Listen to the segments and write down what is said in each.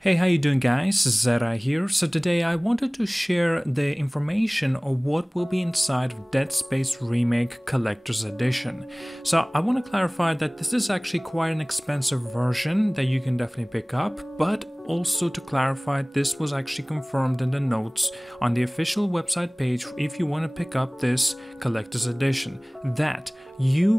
Hey, how you doing guys? Zera here. So today I wanted to share the information of what will be inside of Dead Space Remake Collector's Edition. So I want to clarify that this is actually quite an expensive version that you can definitely pick up, but also to clarify this was actually confirmed in the notes on the official website page if you want to pick up this collector's edition that you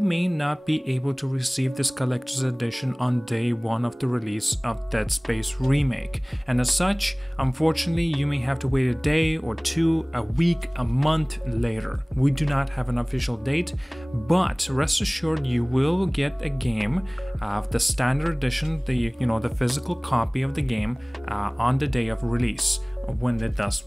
may not be able to receive this collector's edition on day one of the release of Dead Space Remake. And as such unfortunately you may have to wait a day or two a week a month later. We do not have an official date but rest assured you will get a game of the standard edition the you know the physical copy of the game game uh, on the day of release when it does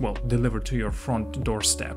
well deliver to your front doorstep.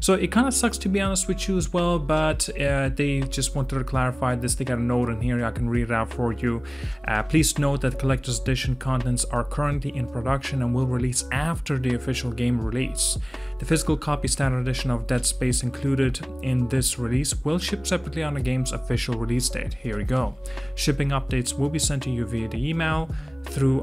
So it kind of sucks to be honest with you as well but uh, they just wanted to clarify this. They got a note in here i can read it out for you. Uh, please note that collector's edition contents are currently in production and will release after the official game release. The physical copy standard edition of dead space included in this release will ship separately on the game's official release date. Here we go. Shipping updates will be sent to you via the email through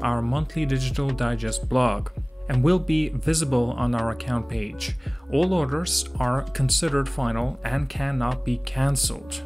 our monthly digital digest blog and will be visible on our account page. All orders are considered final and cannot be cancelled.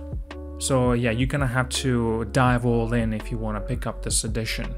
So yeah, you're gonna have to dive all in if you want to pick up this edition.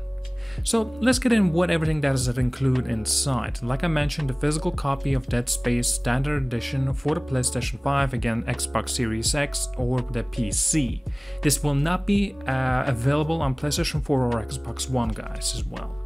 So let's get in what everything does it include inside. Like I mentioned, the physical copy of Dead Space Standard Edition for the PlayStation 5, again Xbox Series X or the PC. This will not be uh, available on PlayStation 4 or Xbox One guys as well.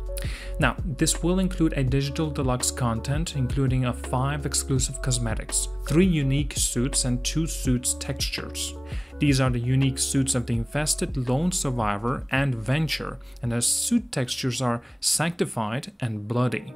Now, this will include a digital deluxe content, including a 5 exclusive cosmetics, 3 unique suits and 2 suits textures. These are the unique suits of the Infested, Lone Survivor, and Vintage, and the suit textures are Sanctified and Bloody.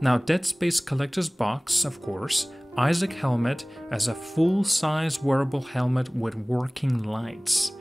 Now, Dead Space Collector's Box, of course, Isaac Helmet as a full-size wearable helmet with working lights.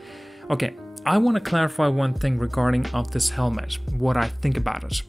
Okay, I want to clarify one thing regarding of this helmet, what I think about it.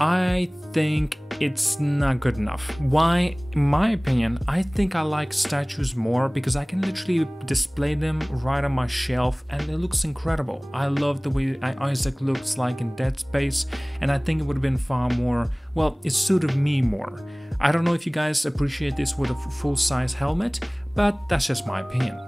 I think it's not good enough. Why? In my opinion, I think I like statues more because I can literally display them right on my shelf and it looks incredible. I love the way Isaac looks like in Dead Space and I think it would have been far more, well, it suited me more. I don't know if you guys appreciate this with a full-size helmet, but that's just my opinion.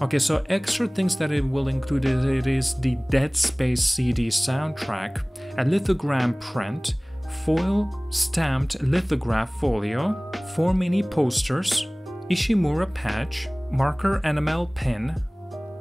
Okay, so extra things that it will include it is the Dead Space CD soundtrack, a lithogram print, foil stamped lithograph folio, four mini posters, Ishimura patch, marker enamel pen,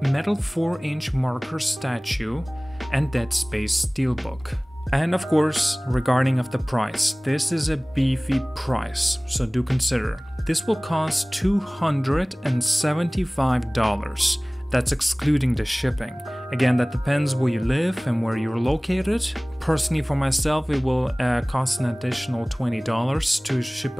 metal 4-inch marker statue, and Dead Space steelbook. And of course, regarding of the price, this is a beefy price, so do consider. This will cost $275. That's excluding the shipping. Again, that depends where you live and where you're located. Personally, for myself, it will uh, cost an additional $20 to ship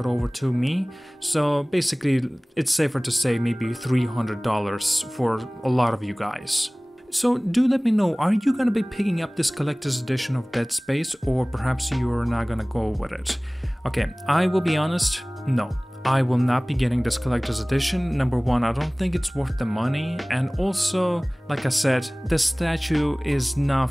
it over to me. So basically, it's safer to say maybe $300 for a lot of you guys. So do let me know, are you gonna be picking up this collector's edition of Dead Space or perhaps you're not gonna go with it? Okay, I will be honest, no. I will not be getting this collector's edition. Number one, I don't think it's worth the money. And also, like I said, the statue is not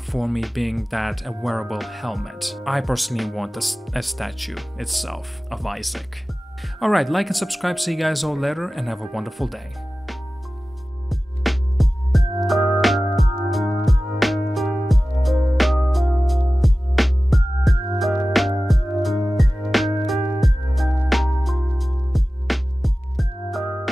for me being that a wearable helmet. I personally want a, a statue itself of Isaac. Alright, like and subscribe, see you guys all later, and have a wonderful day.